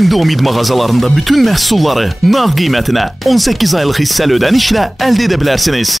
İndi Umid mağazalarında bütün məhsulları nağd qiymətinə 18 aylıq hissəli ödənişlə əldə edə bilərsiniz.